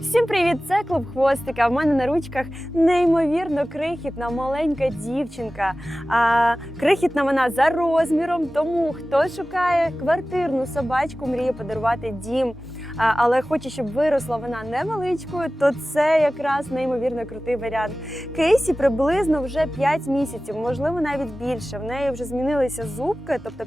Всім привіт! Це клуб хвостика. В мене на ручках неймовірно крихітна маленька дівчинка. А, крихітна вона за розміром. Тому хто шукає квартирну собачку, мріє подарувати дім. Але хоче, щоб виросла вона невеличкою, то це якраз неймовірно крутий варіант. Кейсі приблизно вже 5 місяців, можливо, навіть більше. В неї вже змінилися зубки, тобто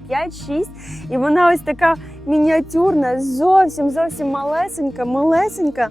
5-6, і вона ось така мініатюрна, зовсім зовсім малесенька, малесенька.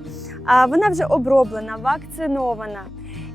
Вона вже оброблена, вакцинована.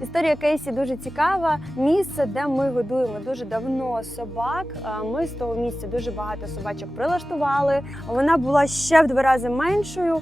Історія Кейсі дуже цікава. Місце, де ми годуємо дуже давно собак. Ми з того місця дуже багато собачок прилаштували. Вона була ще в два рази меншою.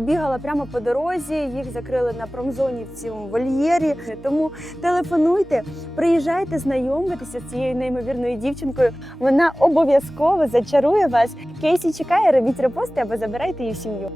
Бігала прямо по дорозі, їх закрили на промзоні в цілому вольєрі. Тому телефонуйте, приїжджайте знайомитися з цією неймовірною дівчинкою. Вона обов'язково зачарує вас. Кейсі чекає, робіть репости або забирайте її в сім'ю.